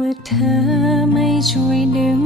ว่าเธอไม่ช่วยดึง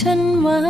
ฉันไว้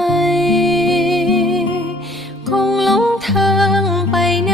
คงหลงทางไปไหน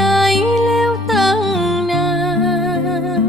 แล้วตั้งนาน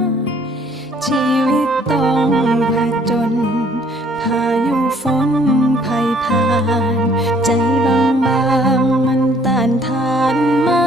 ชีวิตต้องผจญพายุฝนภัยผ่าน ใจบางบางมันต้านทานไม่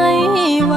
ไหว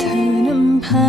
เธอนำพา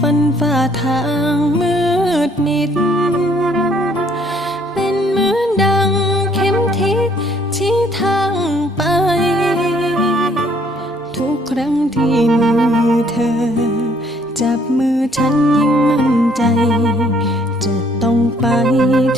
ฟันฝ่าทางมืดมิด อเธอจับมือฉันยิ่งมั่นใจ จะต้องไป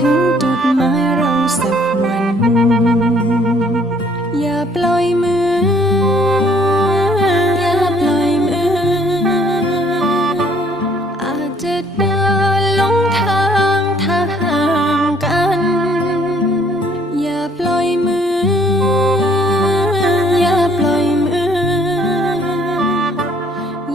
ถึงจุดหมายเราสักวัน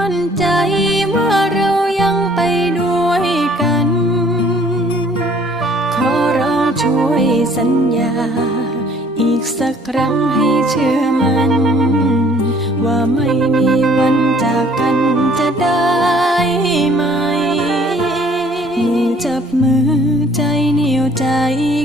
มั่นใจว่าเรายังไปด้วยกัน ขอเร้องช่วยสัญญา อีกสักครั้งให้เชื่อมัน ว่าไม่มีวันจากกันจะได้ไหมมือจับมือใจเหนียวใจ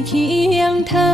เคียงเธอ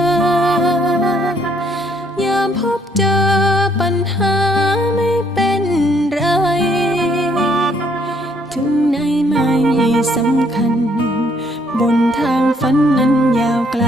ยามพบ สำคัญ บนทางฝันนั้นยาวไกล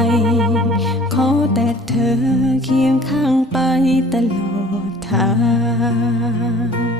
ขอแต่เธอเคียงข้างไปตลอดทา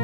ง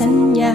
สัญญา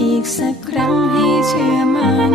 อีกสักครั้งให้เชื่อมัน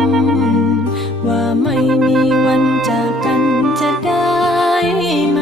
ว่าไม่มีวันจากกันจะได้ไหม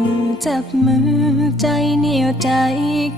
มือจับมือใจเหนียวใจ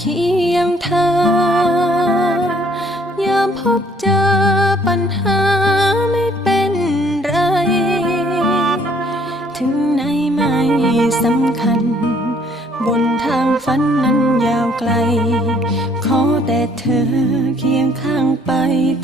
เคียงเธอยามพบเจอปัญหาไม่เป็นไร ถึงไหนไม่สำคัญ บนทางฝันนั้นยาวไกล ขอแต่เธอเคียงข้างไป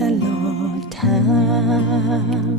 ตลอดทาง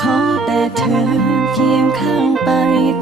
ขอแต่เธอเคียงข้างไป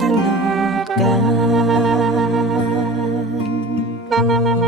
ตลอดกาล